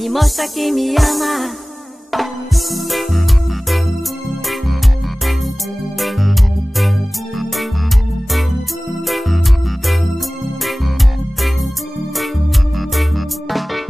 Me mostra que me ama.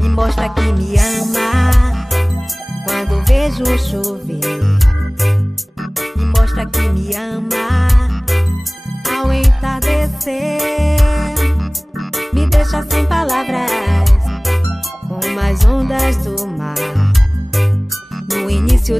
Me mostra que me ama quando vejo chover. Me mostra que me ama ao entardecer. Me deixa sem palavras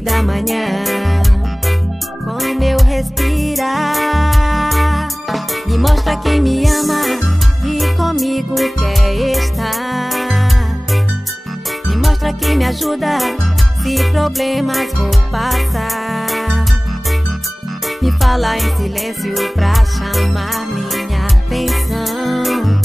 da manhã. Com meu respirar, me mostra que me ama e comigo quer estar. Me mostra que me ajuda se problemas vou passar. Me fala em silêncio pra chamar minha atenção.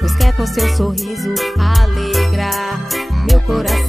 Pois quer com seu sorriso alegrar meu coração.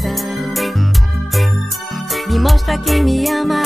Mostra que me ama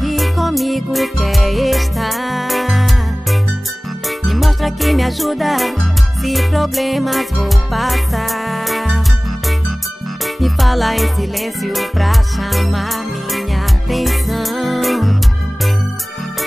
e comigo quer estar. Me mostra que me ajuda se problemas vou passar. Me fala em silêncio pra chamar minha atenção.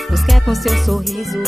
Pois quer com seu sorriso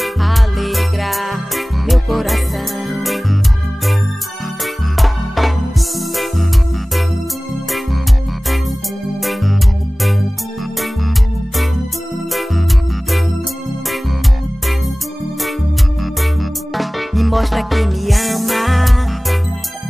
mostra que me ama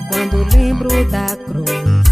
quando lembro da cruz.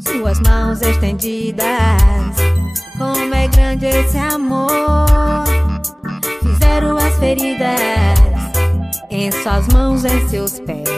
Suas mãos estendidas, como é grande esse amor. Fizeram as feridas em suas mãos, em seus pés.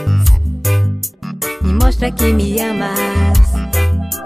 Me mostra que me amas,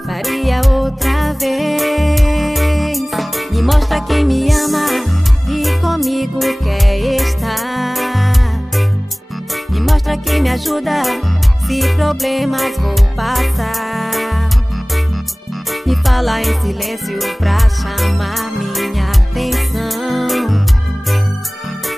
faria outra vez. Me mostra que me ama e comigo quer estar. Mostra que me ajuda se problemas vou passar. Me fala em silêncio pra chamar minha atenção.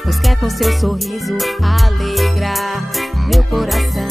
Pois quer com seu sorriso alegrar meu coração.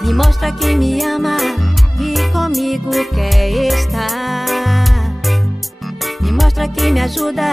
Me mostra que me ama e comigo quer estar. Me mostra que me ajuda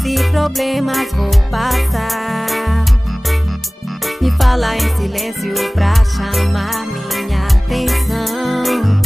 se problemas vou passar. Fala em silêncio pra chamar minha atenção.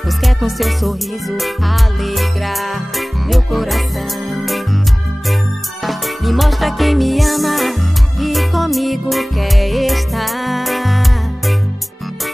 Pois quer com seu sorriso alegrar meu coração. Me mostra que me ama e comigo quer estar.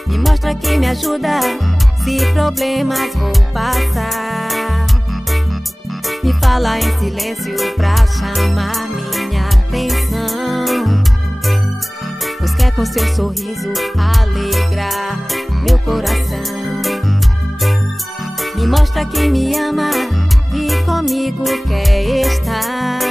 Me mostra que me ajuda se problemas vou passar. Me fala em silêncio pra chamar com seu sorriso alegrar meu coração. Me mostra que me ama e comigo quer estar.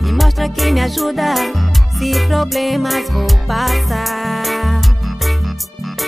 Me mostra que me ajuda se problemas vou passar.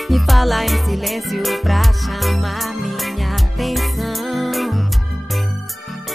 Me fala em silêncio pra chamar minha atenção.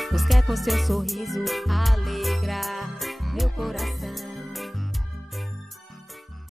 Pois quer com seu sorriso alegrar meu coração.